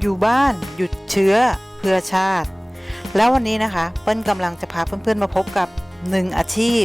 อยู่บ้าน หยุดเชื้อเพื่อชาติ แล้ววันนี้นะคะ เปิ้ลกำลังจะพาเพื่อนๆมาพบกับหนึ่งอาชีพ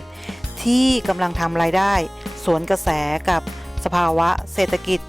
ที่กำลังทำรายได้ สวนกระแสกับสภาวะเศรษฐกิจ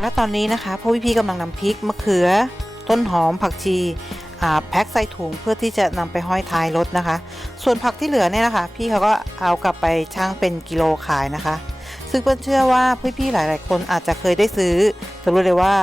และตอนนี้นะคะพ่อพี่ๆกำลังนำพริกมะเขือ ต้นหอมผักชีแพ็คใส่ถุงเพื่อที่จะนำไปห้อยท้ายรถนะคะ ส่วนผักที่เหลือเนี่ยนะคะ พี่เขาก็เอากลับไปช่างเป็นกิโลขายนะคะ ซึ่งเปิ้ลเชื่อว่าพี่ๆหลาย ๆ คนอาจจะเคยได้ซื้อจะรู้เลยว่า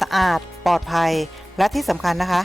สะอาด ปลอดภัย และที่สำคัญนะคะ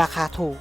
ราคาถูก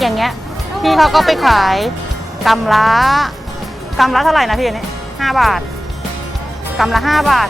อย่างเงี้ยพี่เขาก็ไปขายกำละกำละเท่าไหร่นะพี่อันนี้ห้าบาทกำละห้าบาท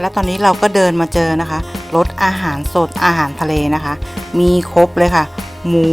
และตอนนี้เราก็เดินมาเจอนะคะรถอาหารสดอาหารทะเลนะคะ มีครบเลยค่ะ หมู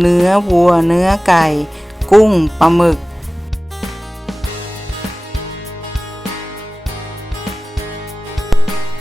เนื้อวัว เนื้อไก่ กุ้งปลาหมึก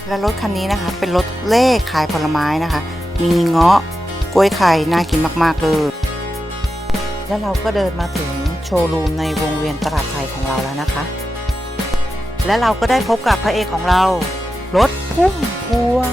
และรถคันนี้นะคะ เป็นรถเล่ขายผลไม้นะคะ มีเงาะกล้วยไข่น่ากินมากๆเลย แล้วเราก็เดินมาถึงโชว์รูมในวงเวียนตลาดไทยของเราแล้วนะคะ และเราก็ได้พบกับพระเอกของเรา รถพุ่มพวง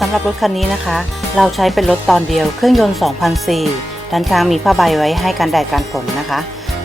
สำหรับรถคันนี้นะคะ เราใช้เป็นรถตอนเดียวเครื่องยนต์2004ด้านข้างมีผ้าใบไว้ให้กันแดดกันฝนนะคะ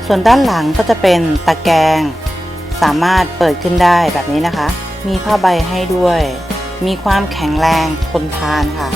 ส่วนด้านหลังก็จะเป็นตะแกรงสามารถเปิดขึ้นได้แบบนี้นะคะ มีผ้าใบให้ด้วย มีความแข็งแรงทนทานค่ะ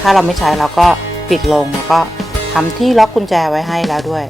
ถ้าเราไม่ใช้เราก็ปิดลงแล้วก็ทำที่ล็อกกุญแจไว้ให้แล้วด้วย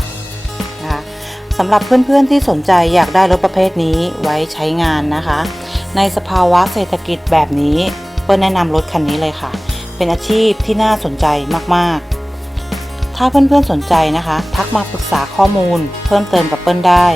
นะคะสำหรับเพื่อนๆที่สนใจอยากได้รถประเภทนี้ไว้ใช้งานนะคะ ในสภาวะเศรษฐกิจแบบนี้เปิ้ลแนะนำรถคันนี้เลยค่ะ เป็นอาชีพที่น่าสนใจมากๆ ถ้าเพื่อนๆสนใจนะคะ ทักมาปรึกษาข้อมูล เพิ่มเติมกับเปิ้ลได้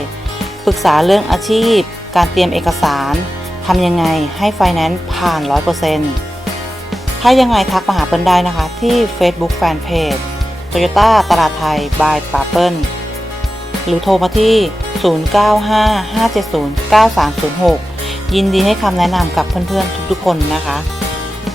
ปรึกษาเรื่องอาชีพ การเตรียมเอกสารทำยังไงให้ไฟแนนซ์ผ่าน 100%ถ้ายังไงทักมาหาเปิ้ลได้นะคะ ที่ Facebook Fanpage Toyota ตลาดไทย by ป่าเปิ้ลหรือโทรมาที่ 0955709306 ยินดีให้คำแนะนำกับเพื่อนๆทุกๆคนนะคะ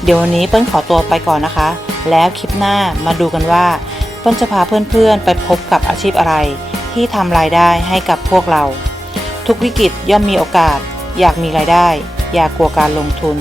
เดี๋ยววันนี้เปิ้ลขอตัวไปก่อนนะคะ แล้วคลิปหน้ามาดูกันว่า เปิ้ลจะพาเพื่อนๆ ไปพบกับอาชีพอะไร ที่ทำรายได้ให้กับพวกเรา ทุกวิกฤตย่อมมีโอกาส อยากมีรายได้ อย่ากลัวการลงทุน